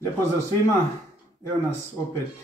Lijep pozdrav svima, evo nas opet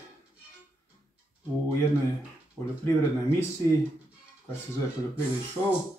u jednoj poljoprivrednoj emisiji koja se zove Poljoprivredni show.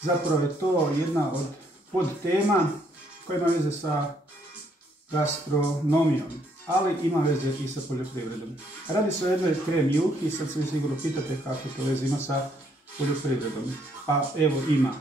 Zapravo je to jedna od podtema koja ima veze sa gastronomijom, ali ima veze i sa poljoprivredom. Radi se o jednoj krem juhi, sad se sigurno pitate kako to veze ima sa poljoprivredom. Pa evo ima.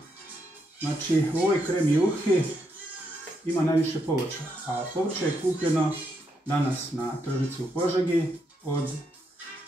Znači u ovoj krem juhi ima najviše povrća, a povrće je kupljeno danas na tržnici u Požegi od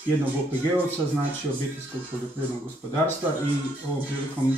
jednog OPG-ovca, znači obiteljskog poljoprivrednog gospodarstva i ovom prilikom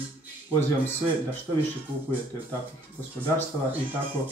pozivam sve da što više kupujete od takvih gospodarstava i tako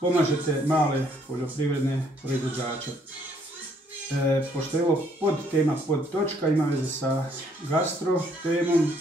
pomažete male poljoprivredne proizvođače. E, pošto je ovo pod tema, pod točka, ima veze sa gastro temom,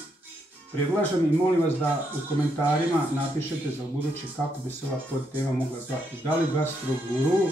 Predlažem i molim vas da u komentarima napišete za buduće kako bi se ova tema mogla zvati. Da li gastroguru,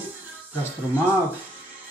gastromag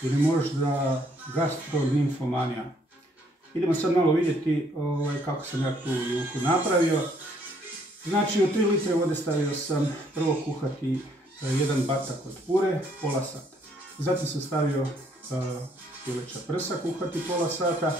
ili možda gastronimfomanija. Idemo sad malo vidjeti ovaj, kako sam ja tu juhu napravio. Znači u 3 litre vode stavio sam prvo kuhati eh, jedan batak od pure, pola sata. Zatim sam stavio uh, pileća prsa kuhati pola sata,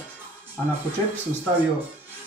a na početku sam stavio E,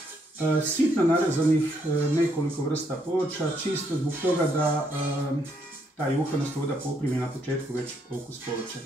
sitno narezanih e, nekoliko vrsta povrća, čisto zbog toga da e, ta juhanost voda poprimi na početku već okus povrća.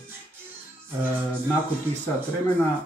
Nakon tih sat vremena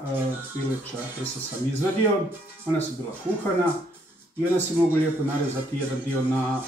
pileća prsa sam izvadio, ona su bila kuhana i onda se mogu lijepo narezati jedan dio na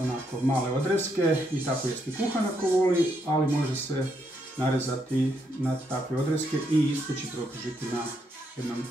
onako male odreske i tako jesti kuhana ako voli, ali može se narezati na takve odreske i ispeći prokržiti na jednom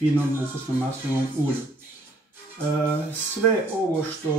finom ukusnom maslinom ulju. E, sve ovo što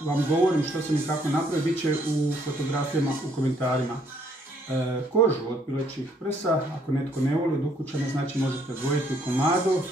vam govorim, što sam i kako napravio, bit će u fotografijama, u komentarima. E, kožu od pilećih prsa, ako netko ne voli od ukućana, znači možete odvojiti u komadu,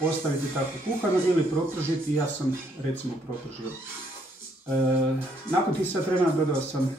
ostaviti tako kuhano ili protržiti, ja sam recimo protržio. E, nakon tih sat vremena dodao sam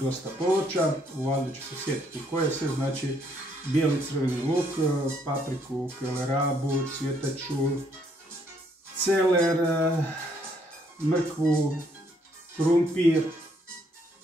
dosta povrća, u ću se sjetiti koje se, znači bijeli crveni luk, e, papriku, kelerabu, cvjetaču, celer, e, mrkvu, krumpir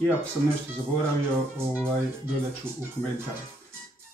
i ako sam nešto zaboravio, ovaj, dodat ću u komentar.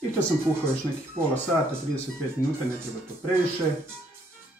I to sam kuhao još nekih pola sata, 35 minuta, ne treba to previše.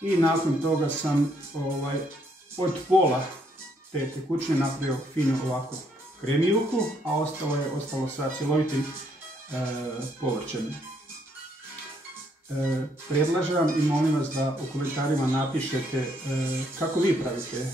I nakon toga sam ovaj, od pola te tekućine napravio fino ovako kremijuku, a ostalo je ostalo sa cjelovitim E, povrćem. E, predlažem i molim vas da u komentarima napišete e, kako vi pravite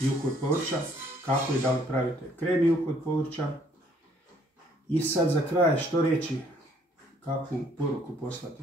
juhu od povrća, kako i da li pravite krem od povrća. I sad za kraj što reći, kakvu poruku poslati.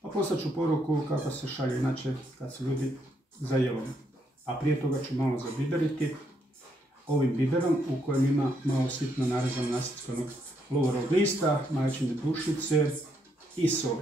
Pa poslat ću poruku kako se šalje inače kad su ljudi za jelom. A prije toga ću malo zabiberiti ovim biberom u kojem ima malo sitno narezan nasitkanog lovorog lista, majčine dušice i sol.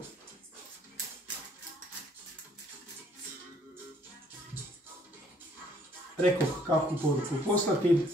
Rekao kakvu poruku poslati,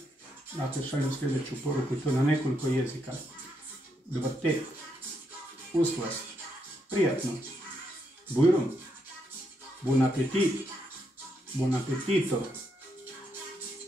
dakle šaljem sljedeću poruku i to na nekoliko jezika. Dobar tek, uslas, prijatno, bujrum, bon appetit, bon appetito,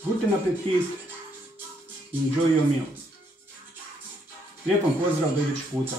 guten appetit, enjoy your meal. Lijepom pozdrav do idućeg puta.